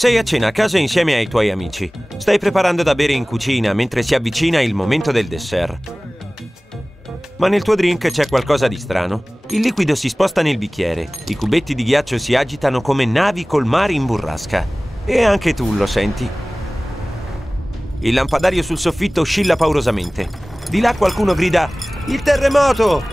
Sei a cena a casa insieme ai tuoi amici. Stai preparando da bere in cucina mentre si avvicina il momento del dessert. Ma nel tuo drink c'è qualcosa di strano. Il liquido si sposta nel bicchiere, i cubetti di ghiaccio si agitano come navi col mare in burrasca. E anche tu lo senti. Il lampadario sul soffitto oscilla paurosamente. Di là qualcuno grida Il terremoto!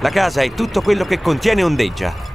La casa e tutto quello che contiene ondeggia.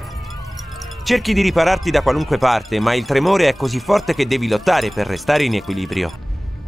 Cerchi di ripararti da qualunque parte, ma il tremore è così forte che devi lottare per restare in equilibrio.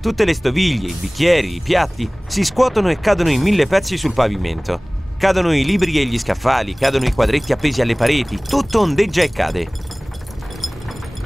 Tutte le stoviglie, i bicchieri, i piatti si scuotono e cadono in mille pezzi sul pavimento. Cadono i libri e gli scaffali, cadono i quadretti appesi alle pareti, tutto ondeggia e cade.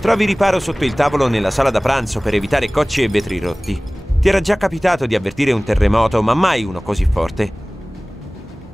Trovi riparo sotto il tavolo nella sala da pranzo per evitare cocci e vetri rotti. Ti era già capitato di avvertire un terremoto, ma mai uno così forte.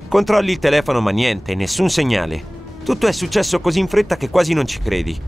Controlli il telefono, ma niente, nessun segnale. Tutto è successo così in fretta che quasi non ci credi.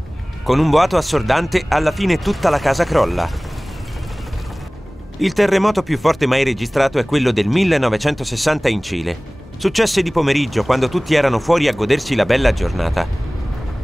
Con un boato assordante, alla fine tutta la casa crolla. Il terremoto più forte mai registrato è quello del 1960 in Cile. Successe di pomeriggio, quando tutti erano fuori a godersi la bella giornata.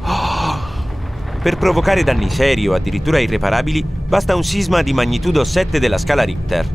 Per provocare danni seri o addirittura irreparabili, basta un sisma di magnitudo 7 della scala Richter.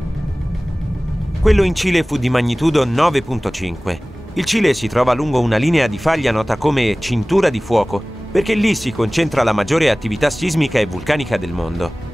Quello in Cile fu di magnitudo 9.5 il Cile si trova lungo una linea di faglia nota come cintura di fuoco, perché lì si concentra la maggiore attività sismica e vulcanica del mondo.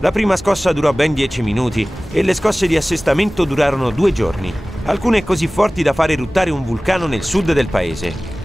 La prima scossa durò ben 10 minuti e le scosse di assestamento durarono due giorni, alcune così forti da fare eruttare un vulcano nel sud del paese.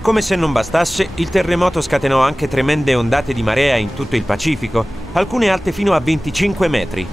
Come se non bastasse, il terremoto scatenò anche tremende ondate di marea in tutto il Pacifico, alcune alte fino a 25 metri,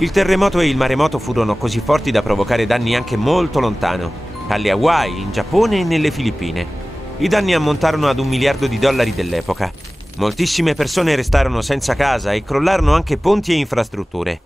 il terremoto e il maremoto furono così forti da provocare danni anche molto lontano, alle Hawaii, in Giappone e nelle Filippine. I danni ammontarono ad un miliardo di dollari dell'epoca. Moltissime persone restarono senza casa e crollarono anche ponti e infrastrutture.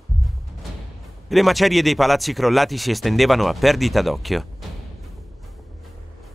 Le macerie dei palazzi crollati si estendevano a perdita d'occhio.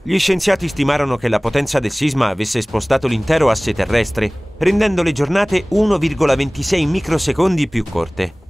Gli scienziati stimarono che la potenza del sisma avesse spostato l'intero asse terrestre, rendendo le giornate 1,26 microsecondi più corte.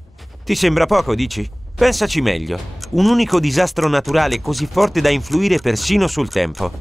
Ti sembra poco, dici? Pensaci meglio. Un unico disastro naturale così forte da influire persino sul tempo.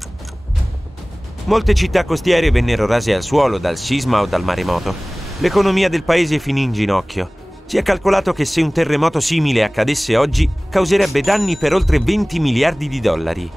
Molte città costiere vennero rase al suolo dal sisma o dal maremoto. L'economia del paese finì in ginocchio. Si è calcolato che se un terremoto simile accadesse oggi, causerebbe danni per oltre 20 miliardi di dollari.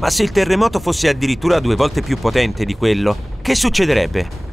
Ma se il terremoto fosse addirittura due volte più potente di quello, che succederebbe?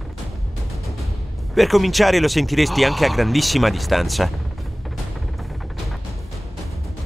Per cominciare lo sentiresti anche a grandissima distanza.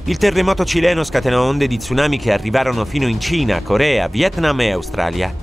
Il terremoto cileno scatenò onde di tsunami che arrivarono fino in Cina, Corea, Vietnam e Australia.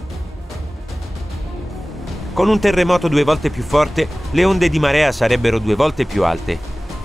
Con un terremoto due volte più forte, le onde di marea sarebbero due volte più alte.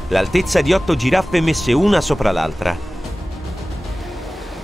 L'altezza di otto giraffe messe una sopra l'altra.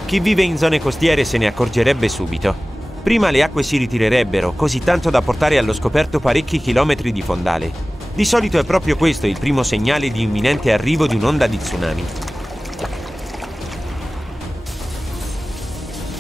Chi vive in zone costiere se ne accorgerebbe subito. Prima le acque si ritirerebbero, così tanto da portare allo scoperto parecchi chilometri di fondale. Di solito è proprio questo il primo segnale di imminente arrivo di un'onda di tsunami.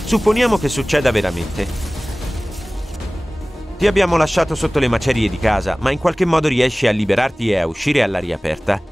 Supponiamo che succeda veramente. Ti abbiamo lasciato sotto le macerie di casa, ma in qualche modo riesci a liberarti e a uscire all'aria aperta.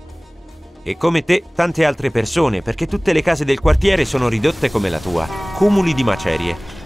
E come te, tante altre persone, perché tutte le case del quartiere sono ridotte come la tua, cumuli di macerie.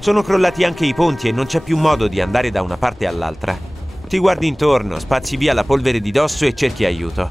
Sono crollati anche i ponti e non c'è più modo di andare da una parte all'altra. Ti guardi intorno, spazi via la polvere di dosso e cerchi aiuto.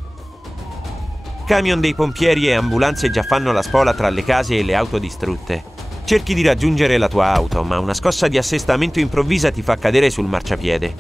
Camion dei pompieri e ambulanze già fanno la spola tra le case e le auto distrutte. Cerchi di raggiungere la tua auto, ma una scossa di assestamento improvvisa ti fa cadere sul marciapiede.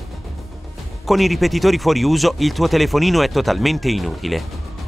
Con i ripetitori fuori uso, il tuo telefonino è totalmente inutile.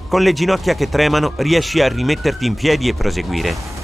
Con le ginocchia che tremano, riesci a rimetterti in piedi e proseguire.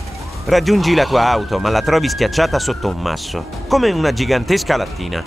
Raggiungi la tua auto, ma la trovi schiacciata sotto un masso, come una gigantesca lattina.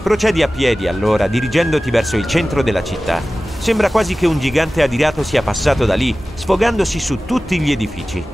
Procedi a piedi allora, dirigendoti verso il centro della città. Sembra quasi che un gigante adirato sia passato da lì, sfogandosi su tutti gli edifici.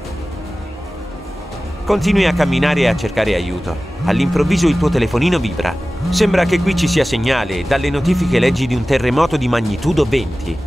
Continui a camminare e a cercare aiuto. All'improvviso il tuo telefonino vibra. Sembra che qui ci sia segnale dalle notifiche leggi di un terremoto di magnitudo 20.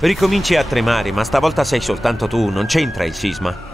Ricominci a tremare, ma stavolta sei soltanto tu, non c'entra il sisma.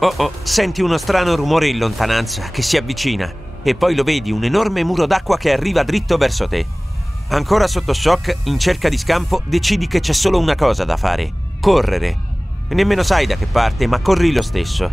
Oh oh, senti uno strano rumore in lontananza che si avvicina e poi lo vedi, un enorme muro d'acqua che arriva dritto verso te. Ancora sotto shock, in cerca di scampo, decidi che c'è solo una cosa da fare. Correre. Nemmeno sai da che parte, ma corri lo stesso.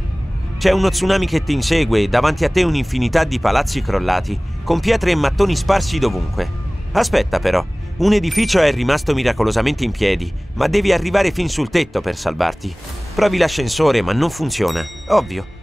C'è uno tsunami che ti insegue e davanti a te un'infinità di palazzi crollati, con pietre e mattoni sparsi dovunque. Aspetta però, un edificio è rimasto miracolosamente in piedi, ma devi arrivare fin sul tetto per salvarti. Provi l'ascensore, ma non funziona. Ovvio.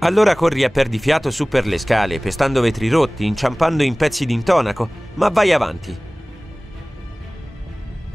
Allora corri a perdifiato su per le scale, pestando vetri rotti, inciampando in pezzi d'intonaco, ma vai avanti.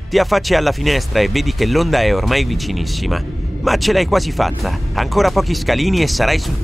Ti affacci alla finestra e vedi che l'onda è ormai vicinissima. Ma ce l'hai quasi fatta. Ancora pochi scalini e sarai sul...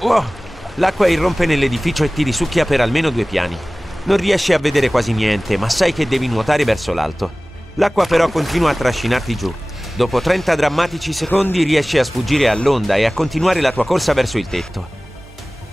Oh! L'acqua irrompe nell'edificio e ti risucchia per almeno due piani. Non riesci a vedere quasi niente, ma sai che devi nuotare verso l'alto. L'acqua però continua a trascinarti giù. Dopo 30 drammatici secondi riesci a sfuggire all'onda e a continuare la tua corsa verso il tetto.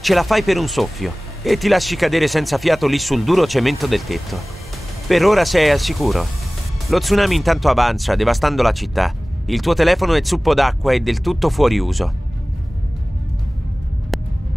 Ce la fai per un soffio e ti lasci cadere senza fiato lì sul duro cemento del tetto. Per ora sei al sicuro. Lo tsunami intanto avanza, devastando la città. Il tuo telefono è zuppo d'acqua e del tutto fuori uso.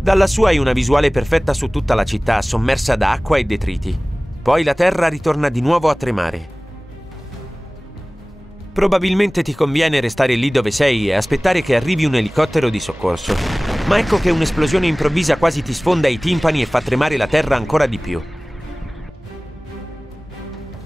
Da lassù hai una visuale perfetta su tutta la città, sommersa da acqua e detriti. Poi la terra ritorna di nuovo a tremare. Probabilmente ti conviene restare lì dove sei e aspettare che arrivi un elicottero di soccorso. Ma ecco che un'esplosione improvvisa quasi ti sfonda i timpani e fa tremare la terra ancora di più.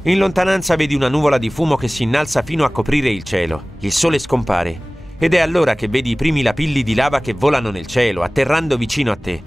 In lontananza vedi una nuvola di fumo che si innalza fino a coprire il cielo. Il sole scompare ed è allora che vedi i primi lapilli di lava che volano nel cielo, atterrando vicino a te.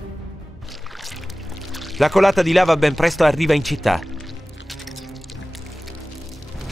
La colata di lava ben presto arriva in città.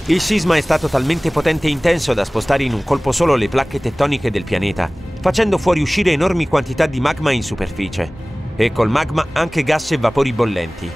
Il sisma è stato talmente potente e intenso da spostare in un colpo solo le placche tettoniche del pianeta, facendo fuoriuscire enormi quantità di magma in superficie. E col magma anche gas e vapori bollenti.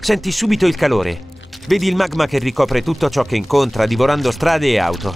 Senti subito il calore Vedi il magma che ricopre tutto ciò che incontra, divorando strade e auto.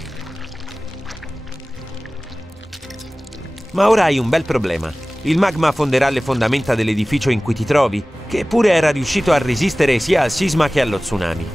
Ma ora hai un bel problema. Il magma fonderà le fondamenta dell'edificio in cui ti trovi, che pure era riuscito a resistere sia al sisma che allo tsunami.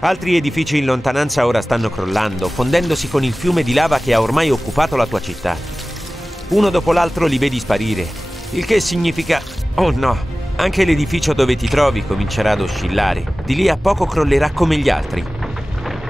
Altri edifici in lontananza ora stanno crollando, fondendosi con il fiume di lava che ha ormai occupato la tua città. Uno dopo l'altro li vedi sparire, il che significa... Oh no! Anche l'edificio dove ti trovi comincerà ad oscillare. Di lì a poco crollerà come gli altri.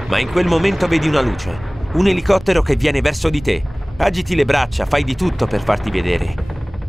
Ma in quel momento vedi una luce. Un elicottero che viene verso di te. Agiti le braccia, fai di tutto per farti vedere.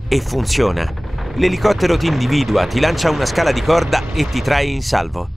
E funziona. L'elicottero ti individua, ti lancia una scala di corda e ti trae in salvo.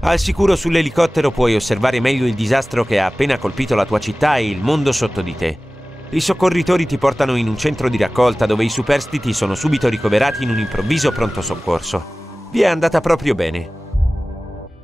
Al sicuro sull'elicottero puoi osservare meglio il disastro che ha appena colpito la tua città e il mondo sotto di te. I soccorritori ti portano in un centro di raccolta dove i superstiti sono subito ricoverati in un improvviso pronto soccorso. Vi è andata proprio bene.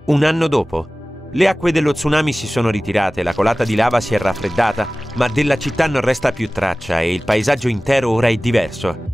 Un anno dopo, le acque dello tsunami si sono ritirate, la colata di lava si è raffreddata, ma della città non resta più traccia e il paesaggio intero ora è diverso.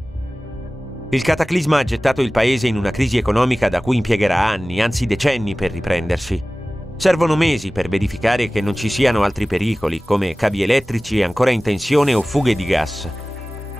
Il cataclisma ha gettato il paese in una crisi economica da cui impiegherà anni, anzi decenni per riprendersi. Servono mesi per verificare che non ci siano altri pericoli, come cavi elettrici ancora in tensione o fughe di gas.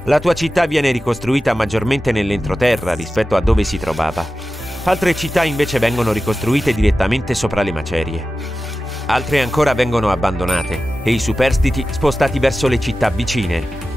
La tua città viene ricostruita maggiormente nell'entroterra rispetto a dove si trovava. Altre città invece vengono ricostruite direttamente sopra le macerie. Altre ancora vengono abbandonate e i superstiti spostati verso le città vicine,